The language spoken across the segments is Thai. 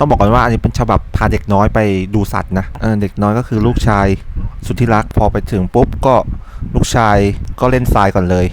ต้องบอกก่อนว่าอันนี้เป็นฉบับพาเด็กน้อยไปดูสัตว์นะเออเด็กน้อยก็คือลูกชายสุดที่รักพอไปถึงปุ๊บก็ลูกชายก็เล่นทรายก่อนเลย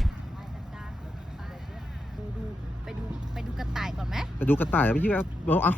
ดูดูไปดูไปดูกระต่ายก่อนไหมไปดูกระต่ายไปที่เอาเอา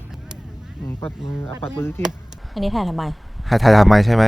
ปัดมือเอาปัดมือที่อันนี้ถ่ายทำไมหายถ่ายทำไมใช่ไหม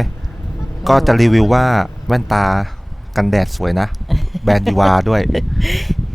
ก็จะรีวิวว่าแว่นตากันแดดสวยนะ แบรนด์ดีวาด้วย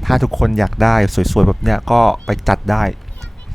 ถ้าทุกคนอยากได้สวยๆแบบเนี้ยก็ไปจัดได้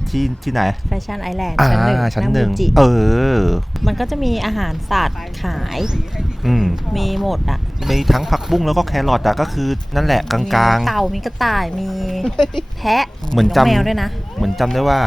ที่ที่ไหนแฟชั่นไอแลนด์อ่าชั้นหนึ่งชั้นหนึ่งาบูจิเออ มันก็จะมีอาหารสัตว์ขาย อืมมีหมดอะมีทั้งผักบุ้งแล้วก็แครอทอะก็คือนั่นแหละกลางมีเต่ามีกระต่ายมีแพะเหมือนจำงแมวด้วยนะๆเหมือนจำได้ว่า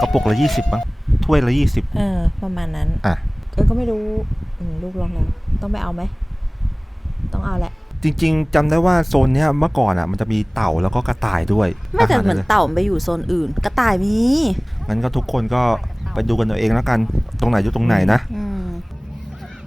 กระปุกละยี่สิบมั้งถ้วยละยี่สิบ เออ ประมาณนั้นอะ เออก็ไม่รู้อืมลูกลองแล้ว ต้องไปเอาไหม ต้องเอาแหละ จริง ๆจำได้ว่าโซนเนี้ยเมื่อก่อนอะมันจะมีเต่าแล้วก็กระต่ายด้วยไม่แต่าารเหมือนลยเต่ามันไปอยู่โซนอื่น กระต่ายมีงั้นก็ทุกคนก็ไปดูกันเอาเองแล้วกันตรงไหนอยู่ตรงไหนนะ อืม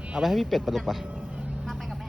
เอาไปให้พี่เป็ดปลาดุกปะมาไปกับแม่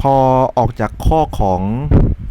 พอออกจากคอกของ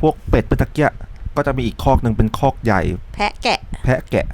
พวกเป็ดเมื่อตะเกีย ก็จะมีอีกคอกหนึ่งเป็นคอกใหญ่ แพะแกะ แพะแกะ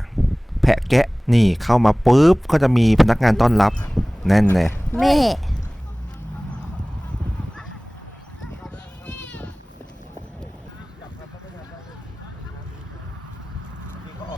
แพะแกะนี่เข้ามาปุ๊บก็จะมีพนักงานต้อนรับแน่นเลยแม่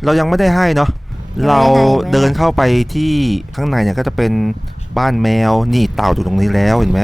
เรายังไม่ได้ให้เนาะเราเดินเข้าไปที่ข้างในเนี่ยก็จะเป็นบ้านแมวนี่เต่าอยู่ตรงนี้แล้วเห็นไหม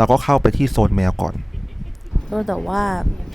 เราก็เข้าไปที่โซนแมวก่อนเออแต่ว่า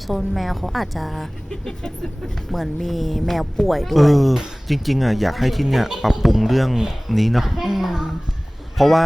โซนแมวเขาอาจจะเหมือนมีแมวป่วยด้เอวยอจริง ๆอะอยากให้ที่เนี่ยปรับปรุงเรื่องนี้เนาะอืมเพราะว่า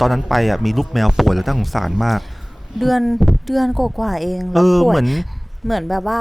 ตอนนั้นไปอะมีลูกแมวป่วยแล้วน่าสงสารมาก เดือนเดือนกว่าๆเองเอแล้วอป่วเหยมือน เหมือนแบบว่า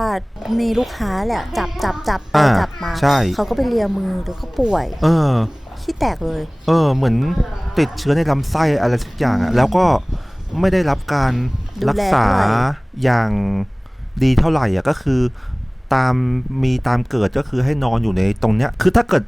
มีลูกค้าแหละจับจับจับไปอ่าจับมาใช่ เขาก็ไปเลียมือแล้วก็ป่วยเออขี้แตกเลย เออเหมือนติดเชื้อในลำไส้อะไรสักอย่างอะอืมแล้วก็ ไม่ได้รับการดูแลรักษาเท่าไหร่อย่างดีเท่าไหร่อะก็คือตามมีตามเกิดก็คือให้นอนอยู่ในตรงเนี้ย คือถ้าเกิด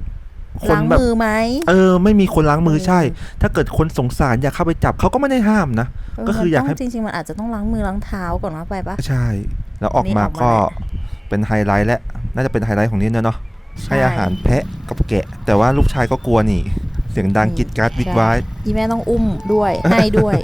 คนล้างแบบมือไหมเออ ไม่มีคนล้างมือเออใช่ ถ้าเกิดคนสงสารอยากเข้าไปจับเขาก็ไม่ได้ห้ามนะเก็คืออยากให้มันต้งจริงๆมันอาจจะต้องล้างมือล้างเท้าก่อนว่าไปปะใช่ แล้วออกนี่มาออกมาก็แล้วเป็นไฮไลท์และ น่าจะเป็นไฮไลท์ของนี่เนาะใช่ให้อาหารแพะกับแกะ แต่ว่าลูกชายก็กลัวนี่ เสียงดังอืมกิดการ์ดวิดใช่ไว้อีแม่ต้องอุ้มด้วยให้ด้วย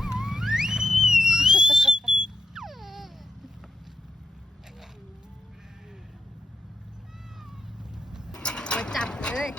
ไปจับ เลย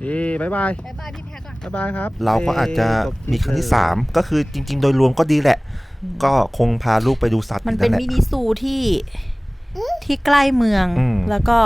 เอ้บายบายบายบายพี่แพรก่อน บายบายครับเราก็อาจจะมีครั้งที่ 3 ก็คือจริง ๆ โดยรวมก็ดีแหละ ก็คงพาลูกไปดูสัตว์มันเป็นแหละมินิซูที่ที่ใกล้เมือง อืมแล้วก็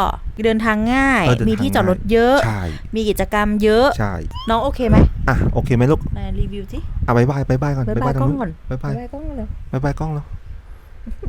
เดินทางง่าย เออเดินทาง มีที่จอดรถเยอะ ใช่มีกิจกรรมเยอะ ใช่น้องโอเคไหมอะโอเคไหมลูกไหนรีวิวสิอะบายบายบายบายก่อนบายบายทกล้องนู้ก่อนบายบายบายบายกล้องเลยบายบายกล้องแล้ว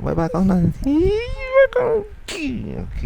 บายบายกล้องหน่อยบายบายกล้องโอเค